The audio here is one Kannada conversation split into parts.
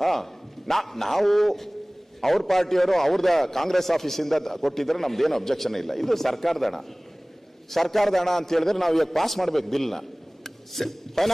ಹಾ ನಾ- ನಾವು ಅವ್ರ ಪಾರ್ಟಿಯವರು ಅವ್ರದ ಕಾಂಗ್ರೆಸ್ ಆಫೀಸಿಂದ ಕೊಟ್ಟಿದ್ರೆ ನಮ್ದೇನು ಅಬ್ಜೆಕ್ಷನ್ ಇಲ್ಲ. ಇದು ಸರ್ಕಾರದ ಹಣ. ಸರ್ಕಾರದ ಹಣ ಅಂತ ಹೇಳಿದ್ರೆ ನಾವು ಇವಾಗ ಪಾಸ್ ಮಾಡ್ಬೇಕು ಬಿಲ್ನ.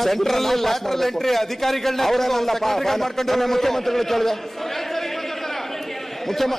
ಸೆಂಟ್ರಲ್ ಲ್ಯಾಟ್ರಲ್ ಎಂಟ್ರಿ ಅಧಿಕಾರಿಗಳನ್ನ ಅವರಲ್ಲ ಮಾಡ್ಕೊಂಡು ಮುಖ್ಯಮಂತ್ರಿಗಳು ಕೇಳಿದೆ. ಮುಖ್ಯಮ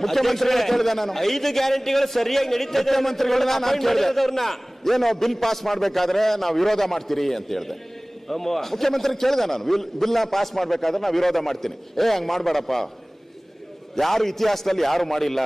ಮುಖ್ಯಮಂತ್ರಿಗಳು ಕೇಳಿದೆ ನಾನು. ಐದು ಗ್ಯಾರಂಟಿಗಳು ಸರಿಯಾಗಿ ನಡೀತಾ ಇದೆ ಮುಖ್ಯಮಂತ್ರಿಗಳನ್ನ ನಾನು ಕೇಳಿದೆ. ಏನು ಬಿಲ್ ಪಾಸ್ ಮಾಡ್ಬೇಕಾದ್ರೆ ನಾವು ವಿರೋಧ ಮಾಡ್ತೀರಿ ಅಂತ ಹೇಳಿದೆ. ಮುಖ್ಯಮಂತ್ರಿ ಕೇಳಿದೆ ನಾನು ಬಿಲ್ನ ಪಾಸ್ ಮಾಡ್ಬೇಕಾದ್ರೆ ನಾವು ವಿರೋಧ ಮಾಡ್ತೀನಿ. ಏ ಹಂಗ್ ಮಾಡ್ಬೇಡಪ್ಪ. ಯಾರು ಇತಿಹಾಸದಲ್ಲಿ ಯಾರು ಮಾಡಿಲ್ಲ.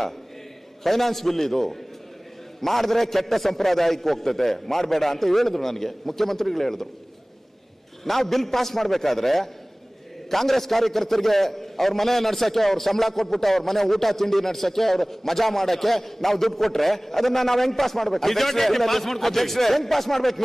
ಫೈನಾನ್ಸ್ ಬಿಲ್ ಇದು. ಮಾಡಿದ್ರೆ ಕೆಟ್ಟ ಸಂಪ್ರದಾಯಕ್ಕೆ ಹೋಗ್ತದೆ. ಮಾಡಬೇಡ ಅಂತ ಹೇಳಿದ್ರು ನನಗೆ. ಮುಖ್ಯಮಂತ್ರಿಗಳು ಹೇಳಿದ್ರು. ನಾವು ಬಿಲ್ ಪಾಸ್ ಮಾಡಬೇಕಾದ್ರೆ ಕಾಂಗ್ರೆಸ್ ಕಾರ್ಯಕರ್ತರಿಗೆ ಅವ್ರ ಮನೆ ನಡ್ಸೋಕ್ಕೆ ಅವ್ರ ಸಂಬಳ ಕೊಟ್ಬಿಟ್ಟು ಅವ್ರ ಮನೆ ಊಟ ತಿಂಡಿ ನಡ್ಸೋಕ್ಕೆ ಅವ್ರ ಮಜಾ ಮಾಡಕ್ಕೆ ನಾವು ದುಡ್ಡು ಕೊಟ್ರೆ ಅದನ್ನ ನಾವು ಹೆಂಗ್ ಪಾಸ್ ಮಾಡ್ಬೇಕು? ಹೆಂಗ್ ಪಾಸ್ ಮಾಡ್ಬೇಕು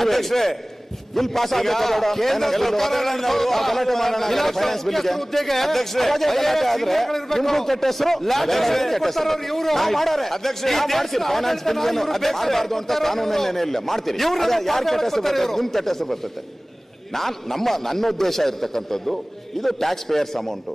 ಬಿಲ್ ಪಾಸ್ ಇಲ್ಲ. ಮಾಡ್ತೀರಿ. ಯಾರು ಕೆಟ್ಟ ಹೆಸರು ಬರ್ತದೆ? ನಿಮ್ ಕೆಟ್ಟ ಹೆಸರು ಬರ್ತದೆ. ನಾನ್ ನಮ್ಮ ನನ್ನ ಉದ್ದೇಶ ಇರ್ತಕ್ಕಂಥದ್ದು ಇದು ಟ್ಯಾಕ್ಸ್ ಪೇಯರ್ಸ್ ಅಮೌಂಟು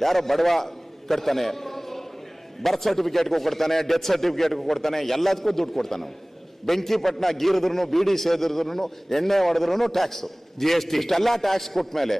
ಯಾರೋ ಬಡವ ಕಟ್ತಾನೆ ಬರ್ತ್ ಸರ್ಟಿಫಿಕೇಟ್ಗೂ ಕೊಡ್ತಾನೆ ಡೆತ್ ಸರ್ಟಿಫಿಕೇಟ್ಗೂ ಕೊಡ್ತಾನೆ ಎಲ್ಲದಕ್ಕೂ ದುಡ್ಡು ಕೊಡ್ತಾನೆ ಅವ್ನು. ಬೆಂಕಿ ಪಟ್ನ ಗೀರಿದ್ರು ಬೀಡಿ ಸೇದಿದ್ರು ಎಣ್ಣೆ ಹೊಡೆದ್ರು ಟ್ಯಾಕ್ಸ್ ಜಿ ಎಸ್ ಟಿ ಇಷ್ಟೆಲ್ಲ ಟ್ಯಾಕ್ಸ್ ಕೊಟ್ಟ ಮೇಲೆ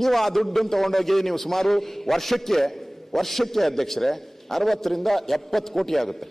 ನೀವು ಆ ದುಡ್ಡನ್ನು ತಗೊಂಡೋಗಿ ನೀವು ಸುಮಾರು ವರ್ಷಕ್ಕೆ ವರ್ಷಕ್ಕೆ ಅಧ್ಯಕ್ಷರೇ ಅರವತ್ತರಿಂದ ಎಪ್ಪತ್ತು ಕೋಟಿ ಆಗುತ್ತೆ.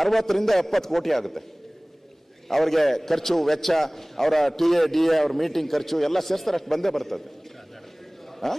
ಅರವತ್ತರಿಂದ ಎಪ್ಪತ್ತು ಕೋಟಿ ಆಗುತ್ತೆ. ಅವ್ರಿಗೆ ಖರ್ಚು ವೆಚ್ಚ ಅವರ ಟಿ ಎ ಡಿ ಎ ಅವ್ರ ಮೀಟಿಂಗ್ ಖರ್ಚು ಎಲ್ಲ ಸೇರಿಸ್ತಾರೆ ಅಷ್ಟು ಬಂದೇ ಬರ್ತದೆ. ಹಾಂ?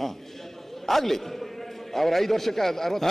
ಹಾ. ಆಗ್ಲಿ. ಅವ್ರ ಐದು ವರ್ಷಕ್ಕೆ ಅರವತ್ತು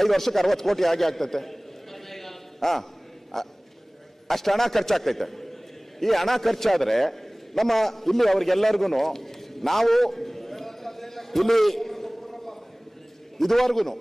ಐದು ವರ್ಷಕ್ಕೆ ಅರವತ್ತು ಕೋಟಿ ಆಗಿ ಆಗ್ತೈತೆ. ಹಾ. ಅಷ್ಟು ಹಣ ಖರ್ಚಾಗ್ತೈತೆ. ಈ ಹಣ ಖರ್ಚಾದರೆ ನಮ್ಮ ಇಲ್ಲಿ ಅವ್ರಿಗೆಲ್ಲರಿಗೂ ನಾವು ಇಲ್ಲಿ ಇದುವರೆಗೂ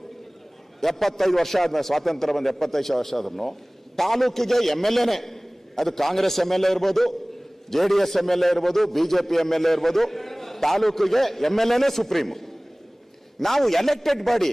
ಎಪ್ಪತ್ತೈದು ವರ್ಷ ಆದ್ಮೇಲೆ ಸ್ವಾತಂತ್ರ್ಯ ಬಂದ ಎಪ್ಪತ್ತೈದು ವರ್ಷ ಆದ್ರೂ ತಾಲೂಕಿಗೆ ಎಂ ಎಲ್ ಎನೇ ಅದು ಕಾಂಗ್ರೆಸ್ ಎಂ ಎಲ್ ಎ ಇರ್ಬೋದು, J D S M L A ಇರ್ಬೋದು ಬಿಜೆಪಿ ಎಂ ಎಲ್ ಎ ಇರ್ಬೋದು, ತಾಲೂಕಿಗೆ ಎಂ ಎಲ್ ಎನೇ ಸುಪ್ರೀಂ ನಾವು ಎಲೆಕ್ಟೆಡ್ ಬಾಡಿ,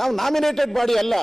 ನಾವು ನಾಮಿನೇಟೆಡ್ ಬಾಡಿ ಅಲ್ಲ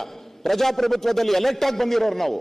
ಪ್ರಜಾಪ್ರಭುತ್ವದಲ್ಲಿ ಎಲೆಕ್ಟ್ ಆಗಿ ಬಂದಿರೋರು ನಾವು.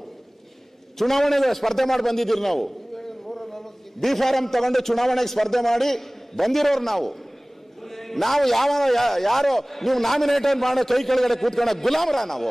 ಚುನಾವಣೆಗೆ ಸ್ಪರ್ಧೆ ಮಾಡಿ ಬಂದಿದ್ದೀರಿ ನಾವು. ಬಿ ಫಾರಂ ತಗೊಂಡು ಚುನಾವಣೆಗೆ ಸ್ಪರ್ಧೆ ಮಾಡಿ ಬಂದಿರೋರು ನಾವು. ನಾವು ಯಾವ ಯಾರೋ ನೀವು ನಾಮಿನೇಟ್ ಮಾಡೋ ಕೈ ಕೆಳಗಡೆ ಕೂತ್ಕೊಂಡ ಗುಲಾಮರ ನಾವು.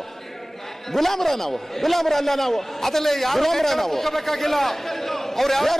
ಗುಲಾಮರ ನಾವು. ಗುಲಾಮರ ಅಲ್ಲ ನಾವು. ಅದಲ್ಲೇ ಗುಲಾಮರ ನಾವು.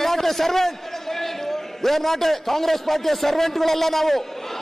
Not a servant we are not a Congress ಪಾರ್ಟಿಯ ಸರ್ವೆಂಟ್ಗಳಲ್ಲ ನಾವು.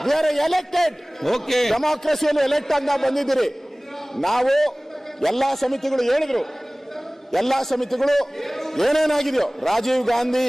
ವಿ ಆರ್ ಎಲೆಕ್ಟೆಡ್ ಓಕೆ ಡೆಮಾಕ್ರಸಿಯಲ್ಲಿ ಎಲೆಕ್ಟ್ ಆಗಿ ನಾವು ಬಂದಿದ್ದೀರಿ. ನಾವು ಎಲ್ಲಾ ಸಮಿತಿಗಳು ಹೇಳಿದ್ರು. ಎಲ್ಲ ಸಮಿತಿಗಳು ಏನೇನಾಗಿದೆಯೋ, ರಾಜೀವ್ ಗಾಂಧಿ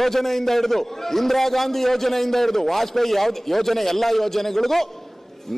ಯೋಜನೆಯಿಂದ ಹಿಡಿದು ಇಂದಿರಾ ಗಾಂಧಿ ಯೋಜನೆಯಿಂದ ಹಿಡಿದು ವಾಜಪೇಯಿ ಯಾವ್ದು ಯೋಜನೆ, ಎಲ್ಲ ಯೋಜನೆಗಳಿಗೂ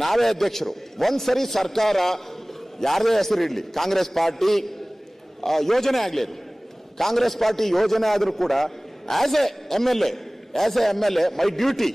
ನಾವೇ ಅಧ್ಯಕ್ಷರು. ಒಂದ್ಸರಿ ಸರ್ಕಾರ ಯಾರದೇ ಹೆಸರು ಇರಲಿ, ಕಾಂಗ್ರೆಸ್ ಪಾರ್ಟಿ ಯೋಜನೆ ಆಗಲಿ ಕಾಂಗ್ರೆಸ್ ಪಾರ್ಟಿ ಯೋಜನೆ ಆದರೂ ಕೂಡ as a M L A as a M L A my duty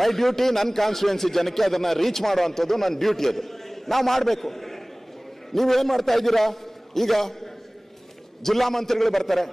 my duty ನನ್ನ ಕಾನ್ಸ್ಟಿಟ್ಯೂನ್ಸಿ ಜನಕ್ಕೆ ಅದನ್ನ ರೀಚ್ ಮಾಡುವಂಥದ್ದು ನನ್ನ ಡ್ಯೂಟಿ ಅದು. ನಾವು ಮಾಡಬೇಕು. ನೀವೇನ್ ಮಾಡ್ತಾ ಇದ್ದೀರಾ? ಈಗ ಜಿಲ್ಲಾ ಮಂತ್ರಿಗಳು ಬರ್ತಾರೆ.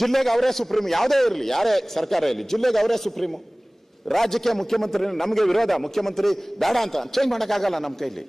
ಜಿಲ್ಲೆಗೆ ಅವರೇ ಸುಪ್ರೀಂ ಯಾವುದೇ ಇರಲಿ ಯಾರೇ ಸರ್ಕಾರ ಇರಲಿ ಜಿಲ್ಲೆಗೆ ಅವರೇ ಸುಪ್ರೀಮು. ರಾಜ್ಯಕ್ಕೆ ಮುಖ್ಯಮಂತ್ರಿ ನಮಗೆ ವಿರೋಧ. ಮುಖ್ಯಮಂತ್ರಿ ಬೇಡ ಅಂತ. ಚೇಂಜ್ ಮಾಡೋಕ್ಕಾಗಲ್ಲ ನಮ್ಮ ಕೈಲಿ.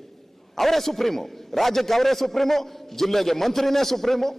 ಅವರೇ ಸುಪ್ರೀಮು. ರಾಜ್ಯಕ್ಕೆ ಅವರೇ ಸುಪ್ರೀಮು ಜಿಲ್ಲೆಗೆ ಮಂತ್ರಿನೇ ಸುಪ್ರೀಮು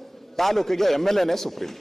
ತಾಲೂಕಿಗೆ ಎಂ ಎಲ್ ಎನೇ ಸುಪ್ರೀಂ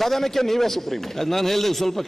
ಸದನಕ್ಕೆ ನೀವೇ ಸುಪ್ರೀಂ ನಾನು ಹೇಳಿದೆ ಸ್ವಲ್ಪ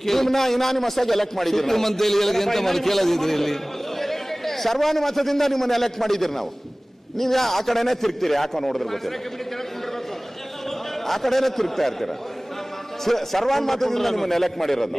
ಇನಾನಿಮಸ್ ಆಗಿ ಎಲೆಕ್ಟ್ ಮಾಡಿದ್ದೀರಿ ನಾವು. ಸರ್ವಾನುಮತದಿಂದ ನಿಮ್ಮನ್ನ ಎಲೆಕ್ಟ್ ಮಾಡಿದ್ದೀರಿ ನಾವು. ನೀವು ಆ ಕಡೆನೇ ತಿರುಗ್ತೀರಿ ಯಾಕೋ ನೋಡಿದ್ರೆ ಗೊತ್ತಿಲ್ಲ. ಆ ಕಡೆನೇ ತಿರುಗ್ತಾ ಇರ್ತೀರ. ಸರ್ವಾನುಮತದಿಂದ ನಿಮ್ಮನ್ನ ಎಲೆಕ್ಟ್ ಮಾಡಿರೋದು.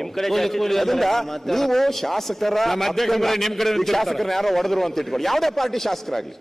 ಅದರಿಂದ ನೀವು ಶಾಸಕರ ನಮ್ಮ ಅಧ್ಯಕ್ಷರು ಬರೀ ಕಡೆ ಈ ಶಾಸಕರನ್ನ ಯಾರೋ ಹೊಡೆದ್ರು ಅಂತ ಇಟ್ಕೊಳ್ಳಿ. ಯಾವುದೇ ಪಾರ್ಟಿ ಶಾಸಕರಾಗ್ಲಿ.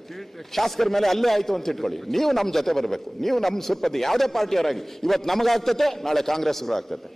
ಶಾಸಕರ ಮೇಲೆ ಅಲ್ಲೇ ಆಯ್ತು ಅಂತ ಇಟ್ಕೊಳ್ಳಿ. ನೀವು ನಮ್ಮ ಜೊತೆ ಬರಬೇಕು. ನೀವು ನಮ್ಮ ಸುರ್ಪದಿ ಯಾವುದೇ ಪಾರ್ಟಿಯವರಾಗಿ ಇವತ್ತು ನಮಗಾಗ್ತತೆ ನಾಳೆ ಕಾಂಗ್ರೆಸ್ ಆಗ್ತತೆ.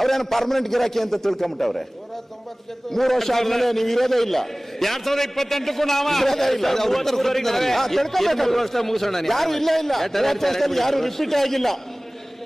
ಅವ್ರೇನು ಪರ್ಮನೆಂಟ್ ಗಿರಾಕಿ ಅಂತ ತಿಳ್ಕೊಂಬಿಟ್ಟವ್ರೆ? ಮೂರು ವರ್ಷ ಆದ್ಮೇಲೆ ನೀವು ಇರೋದೇ ಇಲ್ಲ. ಎರಡ್ ಸಾವಿರದ ಇಪ್ಪತ್ತೆಂಟಕ್ಕೂ ನಾವು ಇರೋದೇ ಇಲ್ಲ. ಹಾ. ಯಾರು ಇಲ್ಲ ಇಲ್ಲ. ಎರಡು ಮೂವತ್ತು ವರ್ಷದಲ್ಲಿ ಯಾರು ರಿಪೀಟ್ ಆಗಿಲ್ಲ.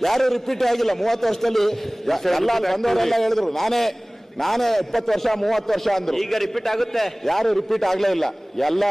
ಯಾರು ರಿಪೀಟ್ ಆಗಿಲ್ಲ. ಮೂವತ್ತು ವರ್ಷದಲ್ಲಿ ಯ- ಎಲ್ಲ ಅಲ್ಲಿ ಬಂದವರೆಲ್ಲ ಹೇಳಿದ್ರು ನಾನೇ ನಾನೇ ಇಪ್ಪತ್ತು ವರ್ಷ ಮೂವತ್ತು ವರ್ಷ ಅಂದ್ರು. ಈಗ ರಿಪೀಟ್ ಆಗುತ್ತೆ. ಯಾರು ರಿಪೀಟ್ ಆಗ್ಲೇ ಇಲ್ಲ. ಎಲ್ಲ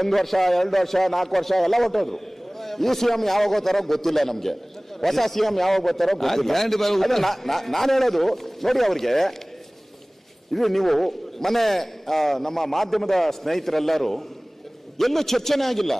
ಒಂದ್ ವರ್ಷ ಎರಡು ವರ್ಷ ನಾಲ್ಕು ವರ್ಷ ಎಲ್ಲ ಹೊಟ್ಟೋದ್ರು ಈ ಸಿ ಎಂ ಯಾವಾಗ ಹೋಗ್ತಾರೋ ಗೊತ್ತಿಲ್ಲ ನಮ್ಗೆ. ಹೊಸ ಸಿ ಎಂ ಯಾವಾಗ ಬರ್ತಾರೋ ಗೊತ್ತಿಲ್ಲ. ಗ್ಯಾರಂಟಿ ಬರೋ ಅದೇ ನಾ- ನಾ- ನಾನು ಹೇಳೋದು ನೋಡಿ ಅವ್ರಿಗೆ ಇದು ನೀವು ಮನೆ ನಮ್ಮ ಮಾಧ್ಯಮದ ಸ್ನೇಹಿತರೆಲ್ಲರೂ ಎಲ್ಲೂ ಚರ್ಚೆನೇ ಆಗಿಲ್ಲ.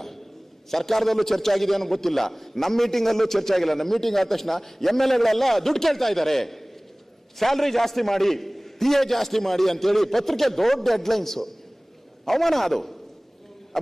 ಸರ್ಕಾರದಲ್ಲೂ ಚರ್ಚೆ ಆಗಿದೆ ಅನ್ನೋ ಗೊತ್ತಿಲ್ಲ. ನಮ್ಮ ಮೀಟಿಂಗ್ ಅಲ್ಲೂ ಚರ್ಚೆ ಆಗಿಲ್ಲ. ನಮ್ಮ ಮೀಟಿಂಗ್ ಆದ ತಕ್ಷಣ ಎಂ ಎಲ್ ಎಗಳೆಲ್ಲ ದುಡ್ಡು ಕೇಳ್ತಾ ಇದ್ದಾರೆ. ಸ್ಯಾಲ್ರಿ ಜಾಸ್ತಿ ಮಾಡಿ ಪಿ ಎ ಜಾಸ್ತಿ ಮಾಡಿ ಅಂತೇಳಿ ಪತ್ರಿಕೆ ದೊಡ್ಡ ಹೆಡ್ಲೈನ್ಸ್. ಅವಮಾನ ಅದು.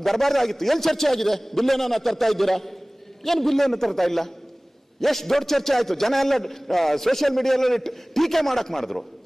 ಬರಬಾರ್ದಾಗಿತ್ತು ಎಲ್ಲಿ ಚರ್ಚೆ ಆಗಿದೆ? ಬಿಲ್ ಏನನ್ನ ತರ್ತಾ ಇದ್ದೀರಾ? ಏನು ಬಿಲ್ ಏನು ತರ್ತಾ ಇಲ್ಲ. ಎಷ್ಟು ದೊಡ್ಡ ಚರ್ಚೆ ಆಯಿತು. ಜನ ಎಲ್ಲ ಸೋಷಿಯಲ್ ಮೀಡಿಯಾದಲ್ಲಿ ಟೀಕೆ ಮಾಡಕ್ ಮಾಡಿದ್ರು.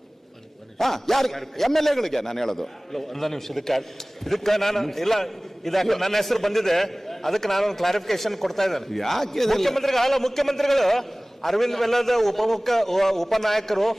ಹಾ ಯಾರು ಎಂ ಎಲ್ ಎಗಳಿಗೆ ನಾನು ಹೇಳೋದು. ಒಂದು ನಿಮಿಷ ಇದಕ್ಕೆ ಇದಕ್ಕೆ ನಾನು ಇಲ್ಲ ಇದಕ್ಕೆ ನನ್ನ ಹೆಸರು ಬಂದಿದೆ. ಅದಕ್ಕೆ ನಾನು ಕ್ಲಾರಿಫಿಕೇಶನ್ ಕೊಡ್ತಾ ಇದ್ದೇನೆ. ಯಾಕೆ? ಮುಖ್ಯಮಂತ್ರಿಗಳು ಅಲ್ಲ ಮುಖ್ಯಮಂತ್ರಿಗಳು ಅರವಿಂದ್ ಬೆಲ್ಲದ ಉಪಮುಖ್ಯ ಉ- ಉಪನಾಯಕರು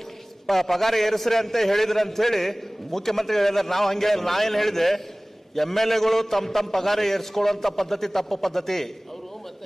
ಪಗಾರ ಏರಿಸ್ರಿ ಅಂತ ಹೇಳಿದ್ರು ಅಂತ ಹೇಳಿ ಮುಖ್ಯಮಂತ್ರಿಗಳು ಹೇಳಿದ್ರೆ. ನಾವು ಹಂಗೆ ನಾ ಏನು ಹೇಳಿದೆ? ಎಂ ಎಲ್ ಎಗಳು ತಮ್ಮ ತಮ್ಮ ಪಗಾರ ಏರಿಸ್ಕೊಳ್ಳುವಂತ ಪದ್ಧತಿ ತಪ್ಪು ಪದ್ಧತಿ.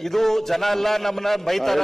ಇದು ಜನ ಎಲ್ಲ ನಮ್ಮನ್ನ ಬೈತಾರ.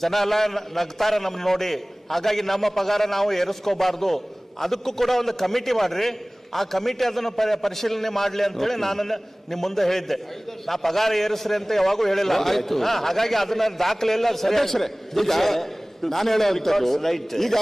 ಜನ ಎಲ್ಲ ನಗ್ತಾರ ನಮ್ಮನ್ನ ನೋಡಿ. ಹಾಗಾಗಿ ನಮ್ಮ ಪಗಾರ ನಾವು ಏರಿಸ್ಕೋಬಾರ್ದು. ಅದಕ್ಕೂ ಕೂಡ ಒಂದು ಕಮಿಟಿ ಮಾಡ್ರಿ. ಆ ಕಮಿಟಿ ಅದನ್ನು ಪರಿಶೀಲನೆ ಮಾಡ್ಲಿ ಅಂತ ಹೇಳಿ ನಾನು ನಿಮ್ ಮುಂದೆ ಹೇಳಿದ್ದೆ. ನಾ ಪಗಾರ ಏರಿಸ್ರಿ ಅಂತ ಯಾವಾಗೂ ಹೇಳಿಲ್ಲ. ಹಾಗಾಗಿ ಅದನ್ನ ದಾಖಲೆ ಎಲ್ಲ ಸರಿ ನಾನು ಹೇಳ. ಈಗ